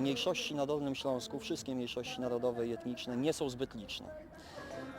Mniejszości na Dolnym Śląsku, wszystkie mniejszości narodowe i etniczne nie są zbyt liczne.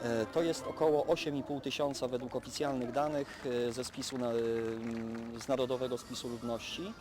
E, To jest około 8,5 tysiąca według oficjalnych danych e, ze spisu mm, z Narodowego Spisu Ludności.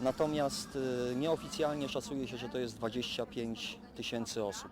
Natomiast e, nieoficjalnie szacuje się, że to jest 25 tysięcy osób.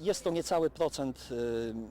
Jest to niecały procent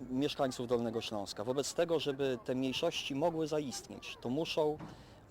mieszkańców Dolnego Śląska. Wobec tego, żeby te mniejszości mogły zaistnieć, to muszą,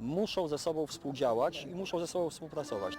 muszą ze sobą współdziałać i muszą ze sobą współpracować.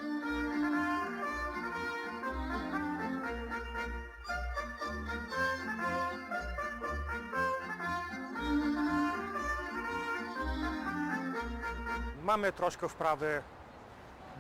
Mamy troszkę wprawy,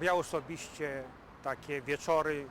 ja osobiście takie wieczory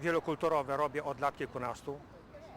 wielokulturowe robię od lat kilkunastu.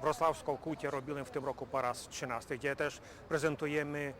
Wrocławską Kłócię robiłem w tym roku po raz 13, gdzie też prezentujemy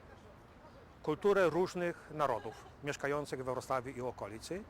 kulturę różnych narodów mieszkających we Wrocławiu i okolicy.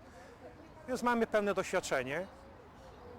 Więc mamy pewne doświadczenie,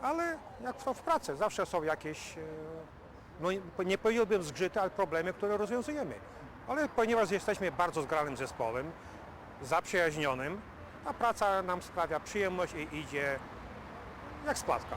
ale jak to w pracy, zawsze są jakieś, e, no nie powiedziałbym zgrzyty, ale problemy, które rozwiązujemy. Ale ponieważ jesteśmy bardzo zgranym zespołem, zaprzyjaźnionym, ta praca nam sprawia przyjemność i idzie jak składka.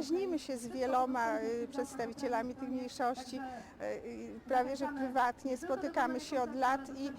Przyjaźnimy się z wieloma y, przedstawicielami tych mniejszości, y, y, prawie że prywatnie, spotykamy się od lat i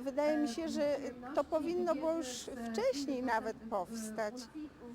wydaje mi się, że to powinno było już wcześniej nawet powstać.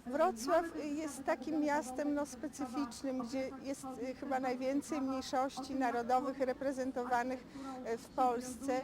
Wrocław jest takim miastem no, specyficznym, gdzie jest chyba najwięcej mniejszości narodowych reprezentowanych w Polsce.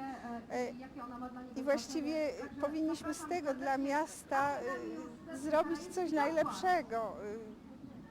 I właściwie powinniśmy z tego dla miasta zrobić coś najlepszego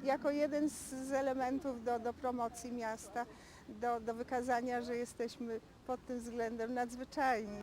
jako jeden z, elementów do, do promocji miasta, do, do wykazania, że jesteśmy pod tym względem nadzwyczajni.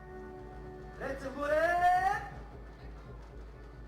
W górę!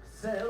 Chcę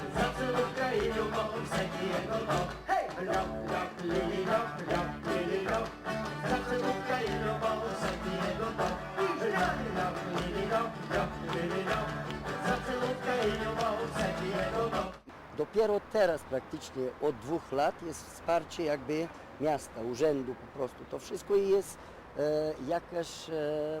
Dopiero teraz praktycznie od dwóch lat jest wsparcie jakby miasta, urzędu po prostu. To wszystko jest e, jakaś, e,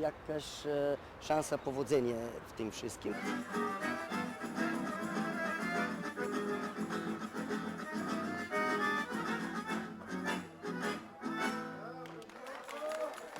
jakaś e, szansa powodzenia w tym wszystkim.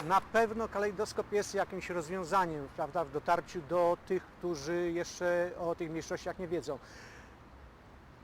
Na pewno kalejdoskop jest jakimś rozwiązaniem prawda, w dotarciu do tych, którzy jeszcze o tych mniejszościach nie wiedzą.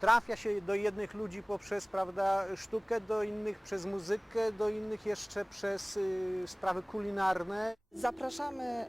Trafia się do jednych ludzi poprzez prawda, sztukę, do innych przez muzykę, do innych jeszcze przez y, sprawy kulinarne. Zapraszamy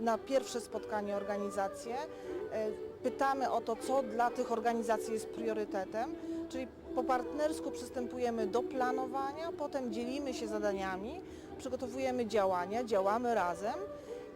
y, na pierwsze spotkanie organizacje. Y, Pytamy o to, co dla tych organizacji jest priorytetem, czyli po partnersku przystępujemy do planowania, potem dzielimy się zadaniami, przygotowujemy działania, działamy razem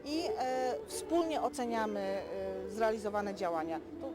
i e, wspólnie oceniamy e, zrealizowane działania. To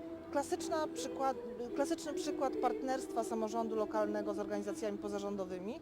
przykład, klasyczny przykład partnerstwa samorządu lokalnego z organizacjami pozarządowymi,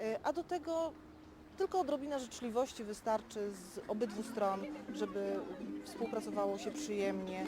e, a do tego tylko odrobina życzliwości wystarczy z obydwu stron, żeby współpracowało się przyjemnie.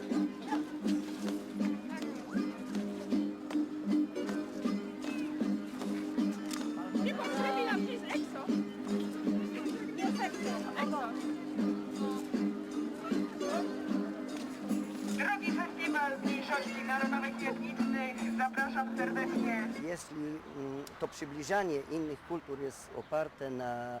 Zapraszam serdecznie. Jeśli mm, to przybliżanie innych kultur jest oparte na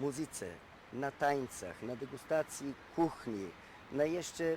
muzyce, na tańcach, na degustacji kuchni, na jeszcze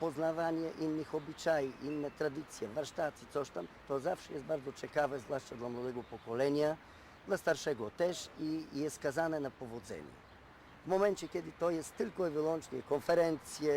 poznawanie innych obyczajów, inne tradycje, warsztaty, coś tam, to zawsze jest bardzo ciekawe, zwłaszcza dla młodego pokolenia, dla starszego też i jest skazane na powodzenie. W momencie, kiedy to jest tylko i wyłącznie konferencje,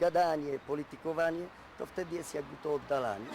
gadanie, politykowanie, to wtedy jest jakby to oddalanie.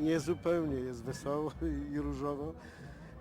Niezupełnie jest wesoło i różowo.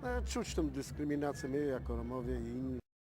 No, czuć tą dyskryminację my jako Romowie i inni